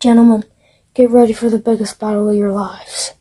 Gentlemen, get ready for the biggest battle of your lives.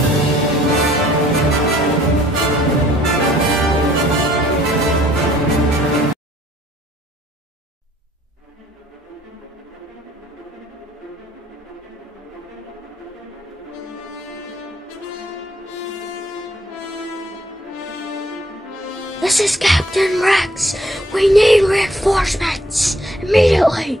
This is Captain Rex. We need reinforcements immediately.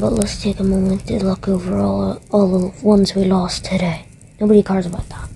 But let's take a moment to look over all, all the ones we lost today. Nobody cares about that.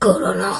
からな。